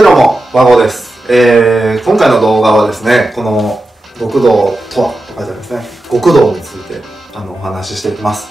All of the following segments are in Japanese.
はいどうも、和合です。えー、今回の動画はですね、この極道とはと書いてあるんですね。極道についてあのお話ししていきます。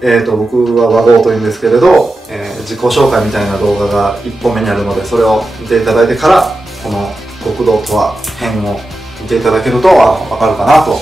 えーと、僕は和合というんですけれど、えー自己紹介みたいな動画が1本目にあるので、それを見ていただいてから、この極道とは編を見ていただけるとあわかるかなと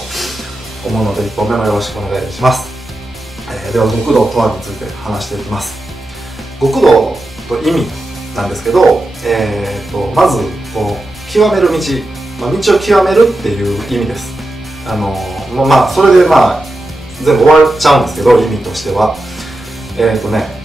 思うので、1本目もよろしくお願いします。えーでは、極道とはについて話していきます。極道と意味なんですけど、えー、とまずこう極める道、まあ、道を極めるっていう意味です。あのまあまあそれでまあ全部終わっちゃうんですけど意味としては。えっ、とね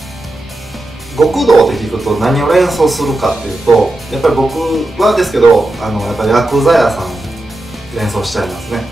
極道って聞くと何を連想するかっていうとやっぱり僕はですけどあのやっぱり薬剤屋さん連想しちゃいますね。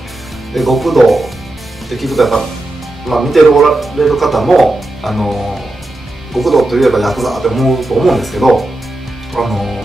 で極道って聞くとやっぱ、まあ、見ておられる方もあの極道といえばヤクザって思うと思うんですけどあの、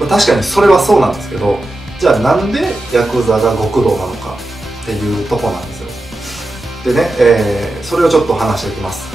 まあ、確かにそれはそうなんですけどじゃあなんでヤクザが極道なのかっていうとこなんですよ。でね、えーそれをちょっと話していきます、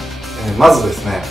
えーまずですね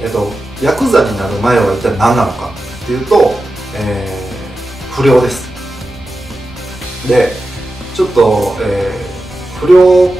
えっ、とヤクザになる前は一体何なのかっていうと、えー不良です。でちょっと、えー不良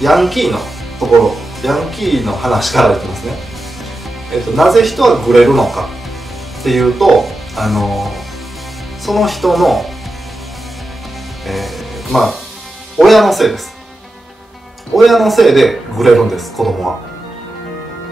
ヤンキーのところヤンキーの話からいきますね、えっとなぜ人はグレるのかっていうとあのその人の、えーまあ親のせいです。親のせいでグレるんです子供は。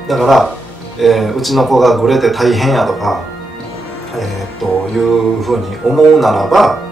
だから、えーうちの子がグレて大変やとかえー、というふうに思うならば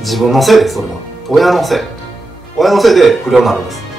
自分のせいですそれは。親のせい。親のせいで不良になるんです。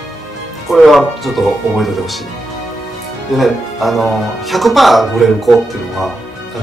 これはちょっと覚えておいてほしい。でねあの100%グレる子っていうのは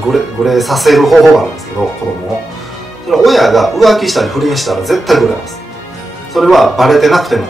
グレグレさせる方法があるんですけど子供を。それは親が浮気したり不倫したら絶対グレます。それはバレてなくても、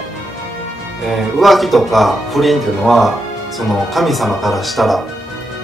えー浮気とか不倫っていうのはその神様からしたら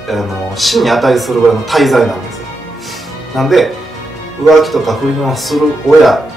あの死に値するぐらいの大罪なんですよ。なんで浮気とか不倫をする親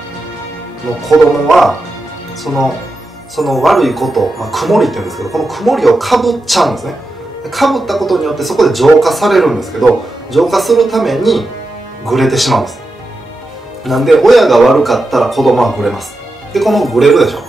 の子供はそのその悪いこと、まあ、曇りって言うんですけどこの曇りをかぶっちゃうんですね。かぶったことによってそこで浄化されるんですけど浄化するためにグレてしまうんです。なんで親が悪かったら子供はグレます。でこのグレるでしょ。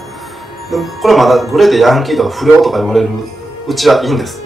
でこれはまだグレてヤンキーとか不良とか言われるうちはいいんです。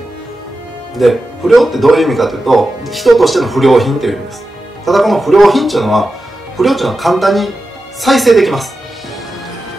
で不良ってどういう意味かというと人としての不良品っていう意味です。ただこの不良品っていうのは不良っていうのは簡単に再生できます。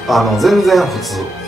あの全然普通。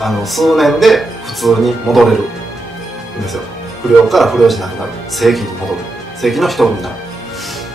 あの数年で普通に戻れるんですよ。不良から不良じゃなくなる正規に戻る。正規の人になる。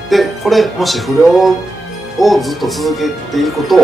でこれもし不良をずっと続けていくと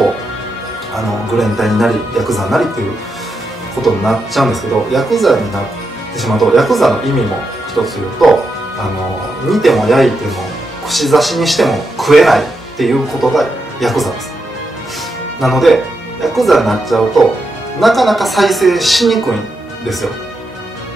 あのグレン隊になりヤクザになりっていうことになっちゃうんですけどヤクザになってしまうとヤクザの意味も一つ言うとあの煮ても焼いても串刺しにしても食えないっていうことがヤクザです。なのでヤクザになっちゃうとなかなか再生しにくいんですよ。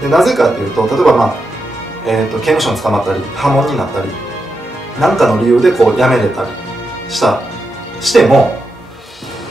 でなぜかっていうと例えばまあ、えー、と刑務所に捕まったり破門になったり何かの理由でこう辞めれたりしたしても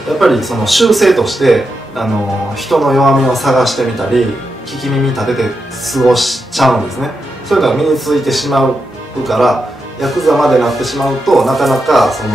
やっぱりその習性として、あの人の弱みを探してみたり聞き耳立てて過ごしちゃうんですね。そういうのが身についてしまうからヤクザまでなってしまうとなかなかその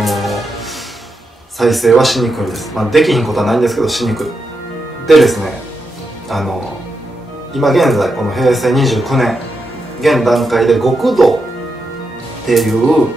再生はしにくいんです、まあ、できひんことはないんですけどしにくい。でですねあの今現在この平成29年現段階で極道っていう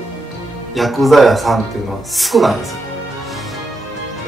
ヤクザ屋さんっていうのは少ないんですよ。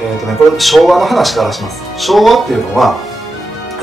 えーとね、これ昭和の話からします。昭和っていうのは、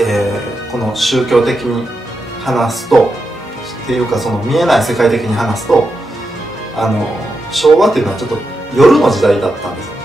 えーこの宗教的に話すとっていうかその見えない世界的に話すとあの昭和っていうのはちょっと夜の時代だったんですよ。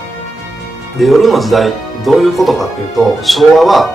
で夜の時代どういうことかっていうと昭和は、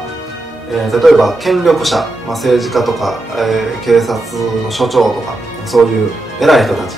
えー例えば権力者、まあ、政治家とか、えー警察の所長とかそういう偉い人たち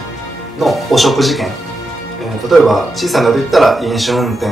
の汚職事件。えー例えば小さなので言ったら飲酒運転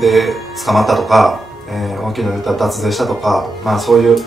で捕まったとか、えー大きいので言ったら脱税したとかまあそういう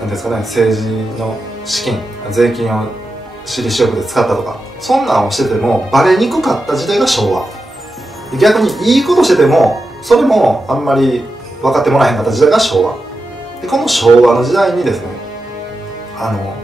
なんですかね政治の資金税金を私利私欲で使ったとかそんなんをしててもバレにくかった時代が昭和。逆にいいことしててもそれもあんまり分かってもらえへんかった時代が昭和。でこの昭和の時代にですねあの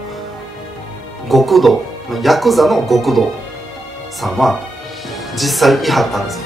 極道ヤクザの極道さんは実際いはったんですよ。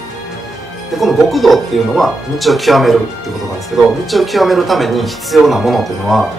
でこの極道っていうのは道を極めるってことなんですけど道を極めるために必要なものっていうのは、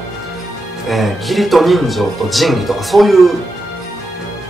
えー、義理と人情と仁義とかそういう、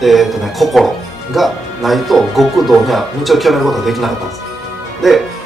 えーとね、心がないと極道には道を極めることができなかったんです。で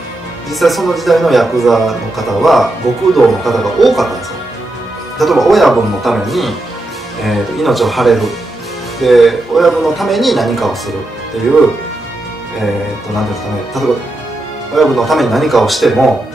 実際その時代のヤクザの方は極道の方が多かったんですよ。例えば親分のために、えーと、命を張れる。で親分のために何かをするっていうえー、と何ていうんですかね。例えば親分のために何かをしても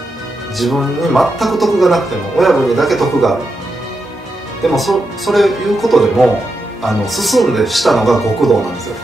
自分に全く得がなくても親分にだけ得がある。でもそそれいうことでもあの進んでしたのが極道なんですよ。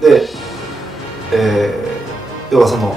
で、えー、要はその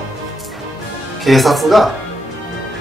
警察が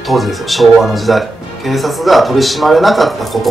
当時ですよ昭和の時代。警察が取り締まれなかったこと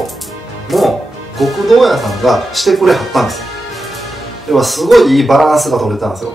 も極道屋さんがしてくれはったんです。要はすごいいいバランスが取れたんですよ。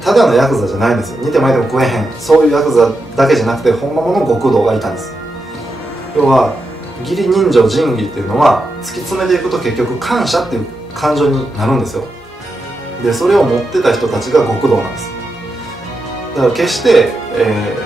ただのヤクザじゃないんですよ。似て巻いても食えへん。そういうヤクザだけじゃなくて本物の極道がいたんです。要は義理人情仁義っていうのは突き詰めていくと結局感謝っていう感情になるんですよ。でそれを持ってた人たちが極道なんです。だから決して、え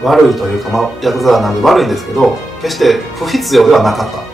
ー、悪いというか、まあ、ヤクザなんで悪いんですけど決して不必要ではなかった。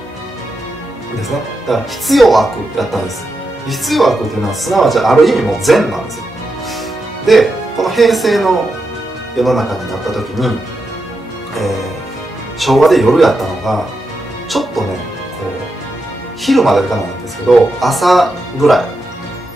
ですね。だから必要悪やったんです。必要悪っていうのはすなわちある意味も善なんですよ。でこの平成の世の中になった時に、えー、昭和で夜やったのがちょっとねこう昼までいかないんですけど朝ぐらい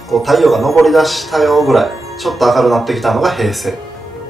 こう太陽が昇り出したよぐらいちょっと明るくなってきたのが平成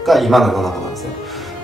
が今の世の中なんですね。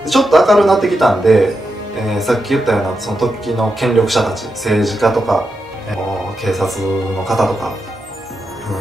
でちょっと明るくなってきたんで、えー、さっき言ったようなその時の権力者たち政治家とか、えー、警察の方とか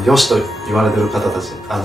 よしと言われてる方たちあの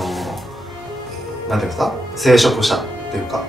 なんていうんですか？聖職者っていうか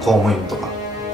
公務員とか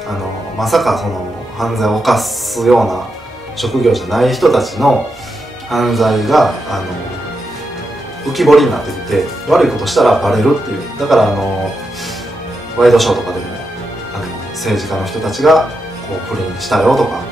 あのまさかその犯罪を犯すような職業じゃない人たちの犯罪があの浮き彫りになってきて悪いことしたらバレるっていう。だからあのワイドショーとかでもあの政治家の人たちがこう不倫したよとか、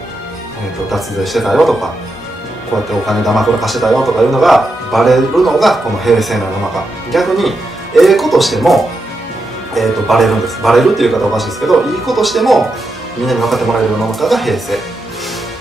えーと、脱税してたよとかこうやってお金だまくらかしてたよとかいうのがバレるのがこの平成の世の中逆にええことしても、えーと、バレるんです。バレるっていう言い方おかしいですけどいいことしてもみんなに分かってもらえる世の中が平成。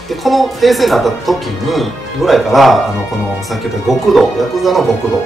でこの平成になった時にぐらいからあのこのさっき言った極道ヤクザの極道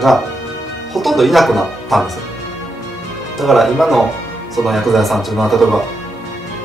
がほとんどいなくなったんですよ。だから今のそのヤクザ屋さんっていうのは例えば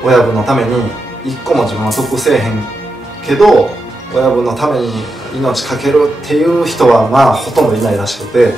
親分のために一個も自分は得せえへんけど親分のために命かけるっていう人はまあほとんどいないらしくて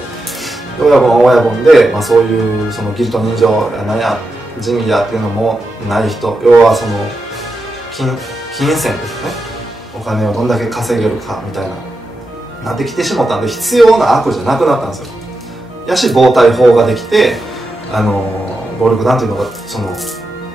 親分は親分で、まあ、そういうその義理と人情や何や仁義やっていうのもない人要はその金金銭ですね。お金をどんだけ稼げるかみたいな。なってきてしまったんで必要な悪じゃなくなったんですよ。やし暴対法ができてあの暴力団というのがその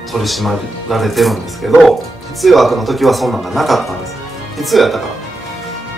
取り締まられてるんですけど必要悪の時はそんなんがなかったんです。必要やったから。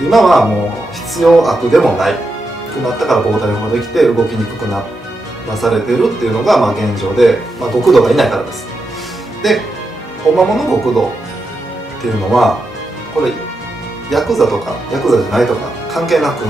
今はもう必要悪でもないくなったから防体法ができて動きにくくななされてるっていうのがまあ現状で、まあ、極道がいないからです。で本間の極道っていうのはこれヤクザとかヤクザじゃないとか関係なく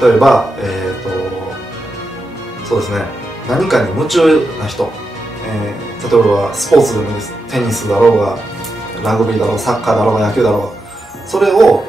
例えばえっ、ー、とそうですね何かに夢中な人、えー、例えばスポーツでもいいです。テニスだろうがラグビーだろうサッカーだろうが野球だろうがそれを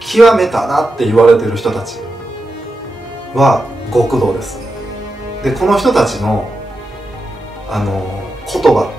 極めたなって言われてる人たちは極道です。でこの人たちのあの言葉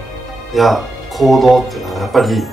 や行動っていうのはやっぱり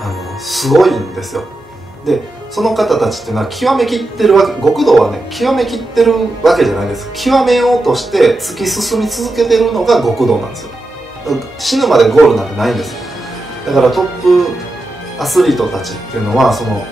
あのすごいんですよ。でその方たちっていうのは極めきってるわけ極道はね極めきってるわけじゃないです。極めようとして突き進み続けてるのが極道なんですよ。死ぬまでゴールなんてないんですよ。だからトップアスリートたちっていうのはその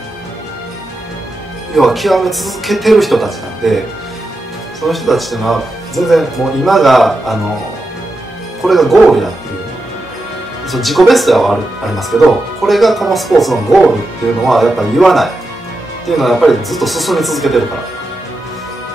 要は極め続けてる人たちなんでその人たちっていうのは全然もう今があのこれがゴールやっていうその自己ベストはありますけどこれがこのスポーツのゴールっていうのはやっぱり言わない。っていうのはやっぱりずっと進み続けてるから。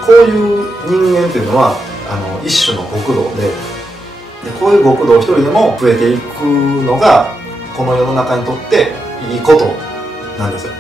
こういう人間っていうのはあの一種の極道ででこういう極道一人でも増えていくのがこの世の中にとっていいことなんですよ。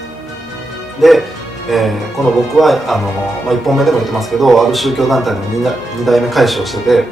で、えー、この僕はあの、まあ、1本目でも言ってますけどある宗教団体の 2, 2代目改修をしてて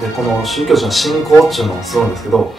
でこの宗教者の信仰っていうのをするんですけど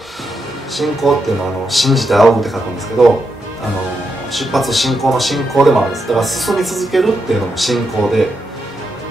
信仰っていうのはあの信じて仰ぐって書くんですけどあの出発信仰の信仰でもあるんです。だから進み続けるっていうのも信仰で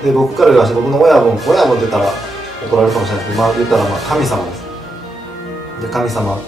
で僕から言わせて僕の親分親分って言ったら怒られるかもしれないですけど、まあ、言ったらまあ神様です。で神様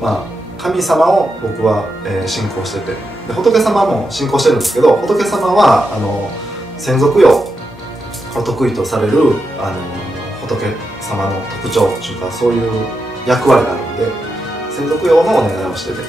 まあ神様を僕は、えー、信仰しててで仏様も信仰してるんですけど仏様はあの専属用を得意とされるあの仏様の特徴というかそういう役割があるんで専属用のお願いをしてて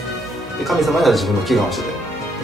で神様には自分の祈願をしてて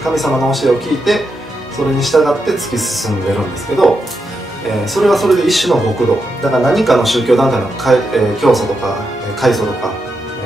神様の教えを聞いてそれに従って突き進んでるんですけど、えー、それはそれで一種の極道。だから何かの宗教団体のかい、えー、教祖とか、えー、開祖とか、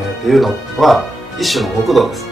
えー、っていうのは一種の極道です。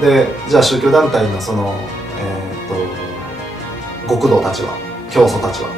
でじゃあ宗教団体のそのえっ、と極道たちは教祖たちは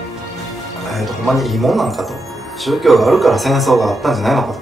えっ、とほんまにいいもんなんかと。宗教があるから戦争があったんじゃないのかと。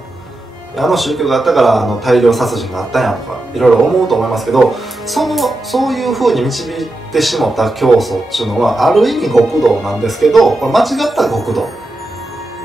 あの宗教があったからあの大量殺人があったんやとか。いろいろ思うと思いますけどそのそういうふうに導いてしもた教祖っていうのはある意味極道なんですけどこれ間違った極道。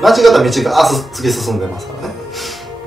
間違った道が突き進んでますからね。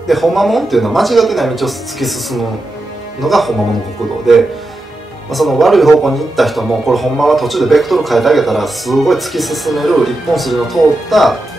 でほんまもんっていうのは間違ってない道を突き進むのがほんまもんの極道で、ま、その悪い方向に行った人もこれほんまは途中でベクトル変えてあげたらすごい突き進める一本筋の通った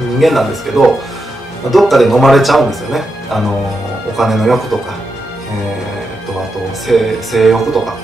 人間なんですけどどっかで飲まれちゃうんですよね。あのお金の欲とか、えー、とあと性欲とか、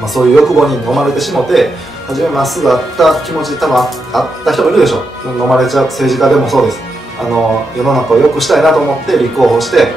まあ、そういう欲望に飲まれてしもて初めまっすぐあった気持ち多分あった人もいるでしょ飲まれちゃう政治家でもそうです。あの世の中を良くしたいなと思って立候補して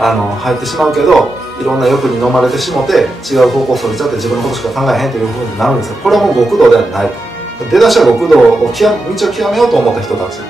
あの入ってしまうけどいろんな欲に飲まれてしもて違う方向をそれちゃって自分のことしか考えへんというふうになるんですよ。これはもう極道ではない出だしは極道を極道を極めようと思った人たち。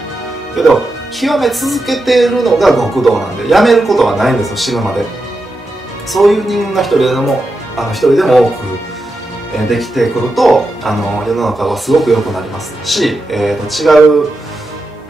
けど極め続けているのが極道なんでやめることはないんですよ死ぬまで。そういう人間が一人でもあの一人でも多く、えできてくるとあの世の中はすごく良くなりますし、えー、と違う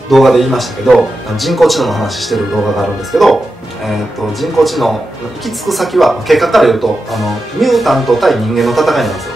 動画で言いましたけど人工知能の話してる動画があるんですけど、えー、と人工知能行き着く先は結果から言うとあのミュータント対人間の戦いなんですよ。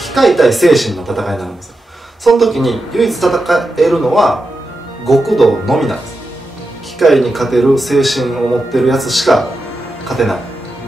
機械対精神の戦いになるんですよその時に唯一戦えるのは極道のみなんです。機械に勝てる精神を持ってるやつしか勝てない。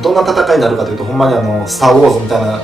どんな戦いになるかというとほんまにあの「スター・ウォーズ」みたいな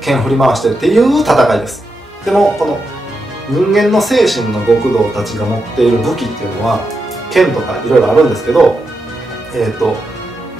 剣振り回してるっていう戦いです。でもこの人間の精神の極道たちが持っている武器っていうのは剣とかいろいろあるんですけどえっ、ー、と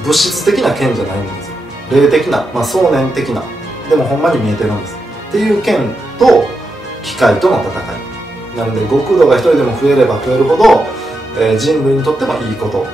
物質的な剣じゃないんですよ。霊的な、まあ、想念的な。でもほんまに見えてるんです。っていう剣と機械との戦い。なので極度が一人でも増えれば増えるほど、えー、人類にとってもいいこと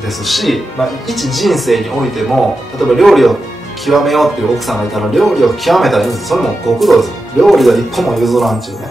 ですし、まあ、一人生においても例えば料理を極めようっていう奥さんがいたら料理を極めたらいいんですそれも極道です。料理が一個も譲らんちゅうね。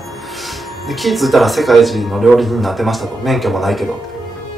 で気付いたら世界一の料理人になってましたと。免許もないけど。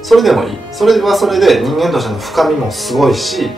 それでもいい。それはそれで人間としての深みもすごいし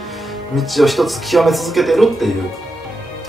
道を一つ極め続けてるっていう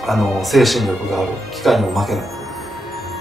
あの精神力がある。機械にも負けない。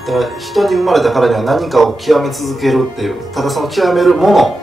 だから人に生まれたからには何かを極め続けるっていうただその極めるもの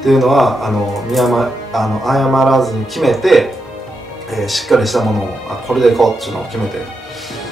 っていうのはあの見誤あの誤らずに決めて、えー、しっかりしたものをあこれでいこうっていうのを決めて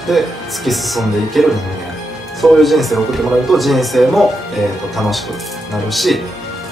で突き進んでいける人間そういう人生を送ってもらうと人生も、えーと、楽しくなるし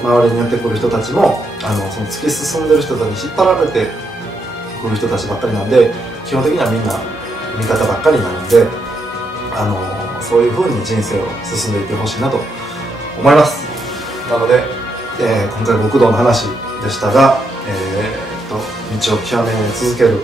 周りにやってくる人たちもあのその突き進んでる人たちに引っ張られてくる人たちばっかりなんで基本的にはみんな味方ばっかりなのであのそういうふうに人生を進んでいってほしいなと思います。なので、えー、今回極道の話でしたが、えー、と道を極め続ける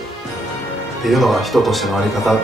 っていうのが人としての在り方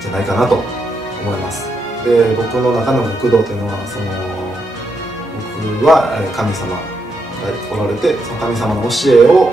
じゃないかなと思います。で僕の中の極道というのはその僕は神様がおられてその神様の教えを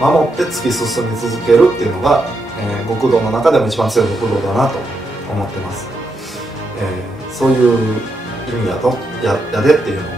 守って突き進み続けるっていうのが、えー、極道の中でも一番強い極道だなと思ってます。えー、そういう意味やとややでっていうのを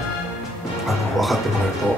あの分かってもらえると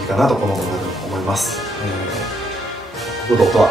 いいかなとこの動画でも思います、えー、極道とは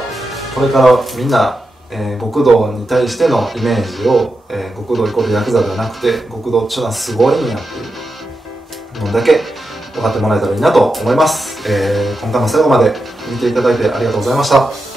これからみんな、えー、極道に対してのイメージを、えー、極道イコールヤクザではなくて極道っていうのはすごいんやっていうのだけ分かってもらえたらいいなと思います、えー、今回も最後まで見ていただいてありがとうございました。